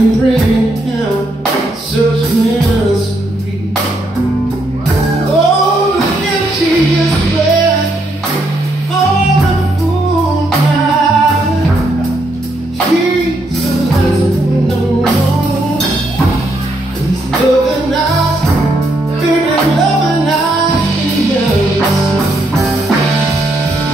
Bring out such memories.